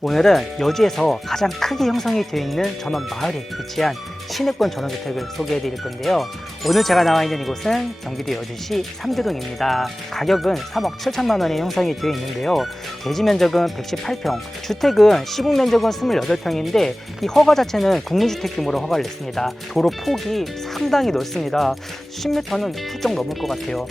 오늘은 여주에서 가장 크게 형성이 되어 있는 전원 마을에 위치한 시내권 전원주택을 소개해 드릴 건데요. 오늘 제가 나와 있는 이곳은 경기도 여주시 삼교동입니다. 가격은 3억 7천만 원에 형성이 되어 있는데요. 대지 면적은 118평, 주택은 시공 면적은 28평인데 이 허가 자체는 국민주택 규모로 허가를 냈습니다. 도로 폭이 상당히 넓습니다. 10m는 훌쩍 넘을 것 같아요.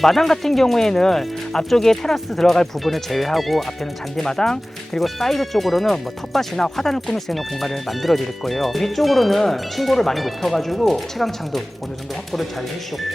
마당 같은 경우에는 앞쪽에 테라스 들어갈 부분을 제외하고 앞에는 잔디마당 그리고 사이드 쪽으로는 뭐 텃밭이나 화단을 꾸밀 수 있는 공간을 만들어 드릴 거예요. 위쪽으로는 층고를 많이 높여가지고 채광창도 어느 정도 확보를 잘 해주셨고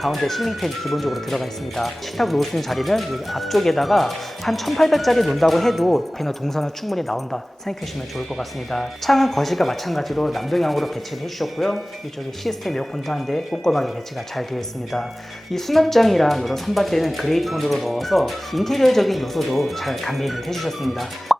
가운데 실링팬이 기본적으로 들어가 있습니다. 식탁 놓을 수 있는 자리는 여기 앞쪽에다가 한 1800짜리 놓는다고 해도 배너 동선은 충분히 나온다 생각해 주시면 좋을 것 같습니다. 창은 거실과 마찬가지로 남동향으로 배치를 해주셨고요. 이쪽에 시스템 에어컨도 한데 꼼꼼하게 배치가 잘 되어 있습니다. 이 수납장이랑 이런 선반대는 그레이 톤으로 넣어서 인테리어적인 요소도 잘 감매를 해주셨습니다.